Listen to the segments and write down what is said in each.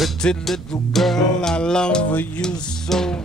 Pretty little girl, I love you so.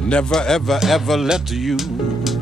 Never, ever, ever let you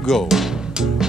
go.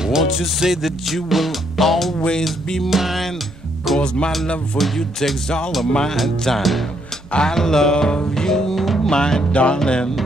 Won't you say that you will always be mine? Cause my love for you takes all of my time. I love you, my darling.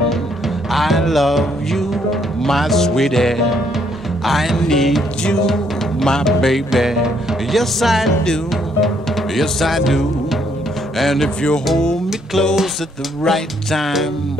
I love you, my sweetie. I need you, my baby. Yes, I do. Yes, I do. And if you hold me close at the right time,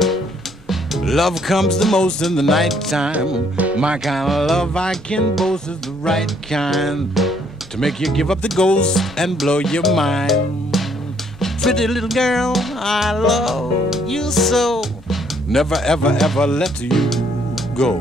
love comes the most in the nighttime. My kind of love I can boast is the right kind to make you give up the ghost and blow your mind. Pretty little girl, I love you so. Never, ever, ever let you go.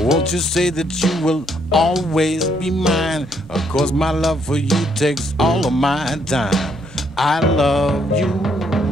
Won't you say that you will always be mine? Of course, my love for you takes all of my time. I love you,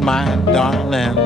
my darling.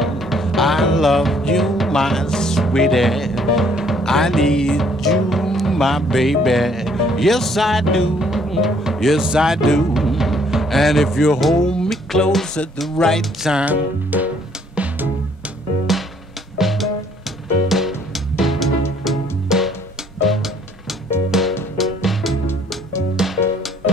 I love you, my sweetie. I need you, my baby. Yes, I do. Yes, I do. And if you hold me close at the right time,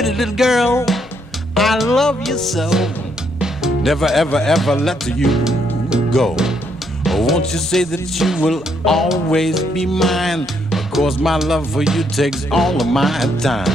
pretty little girl, I love you so. Never, ever, ever let you go. Oh, won't you say that you will always be mine? Of course, my love for you takes all of my time.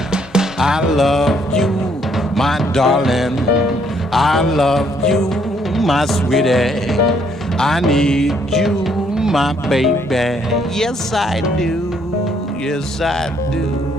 I love you, my darling. I love you, my sweetie. I need you, my baby. Yes, I do. Yes, I do.